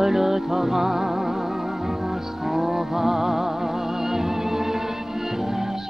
le torrent s'en va.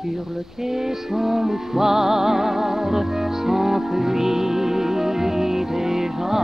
Sur le quai, son mouchoir s'enfuit déjà.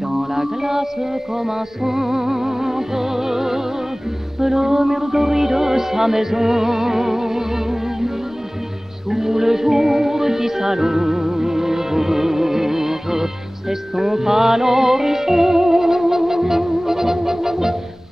Dans la glace comme un songe, le murmurie de sa maison. Sous le jour qui s'allonge, s'estompe à l'horizon.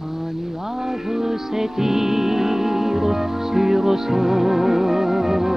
Un nuage s'étire sur son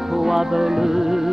toit bleu.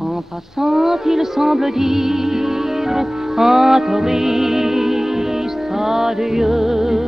En passant, il semble dire un triste adieu.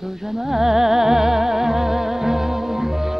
Que j'aimais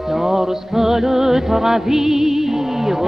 lorsque le train vire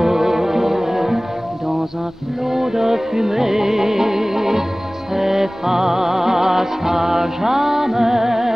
dans un flot de fumée s'efface à jamais.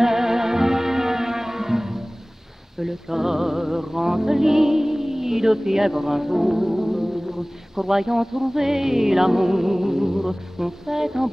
Le cœur rempli de fièvre un jour, croyant trouver l'amour, on fait un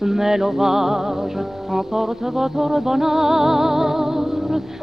mais l'orage emporte votre bonheur,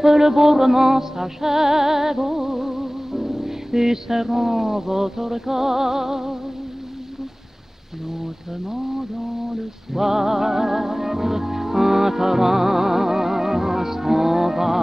le beau roman s'achève, et serrant votre corps, lentement dans le soir, un torrent s'en va.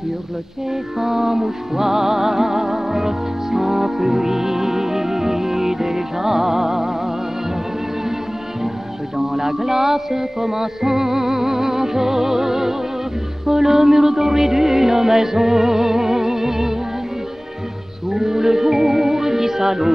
Sur le quai, un mouchoir s'enfuit déjà. Dans la glace comme un songe, le mur doré d'une maison. Sous le jour qui s'allonge,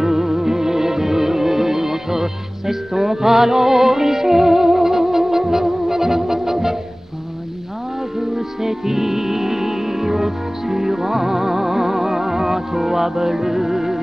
s'estompe à l'horizon. Un nuage s'étire sur un toit bleu.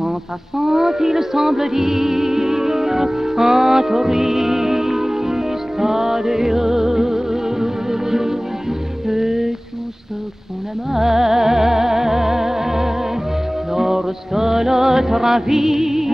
En passant, il semble dire. Et tout ce qu'on aimait lorsque le train vire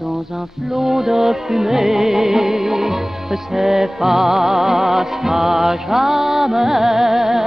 dans un flot de fumée s'efface à jamais.